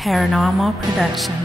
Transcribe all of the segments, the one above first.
Paranormal Productions.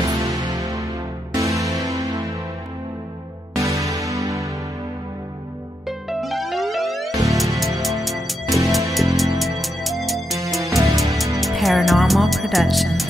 Paranormal Productions.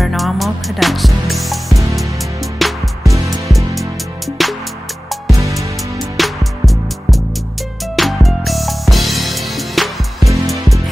Paranormal Productions.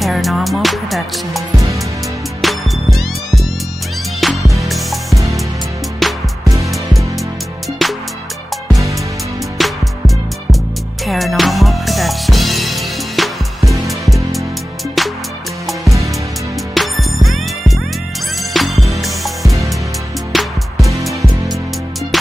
Paranormal Productions.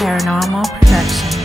Paranormal Productions.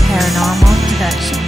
Paranormal Productions.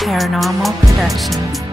Paranormal Productions.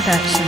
Productions.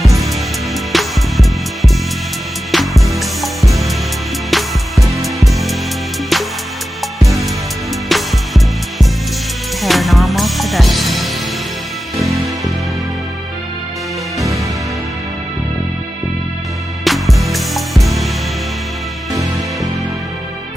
Paranormal Productions.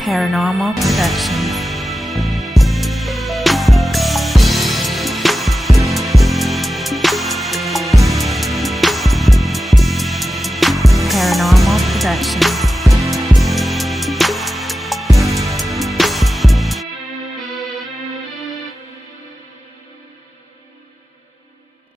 Paranormal Productions.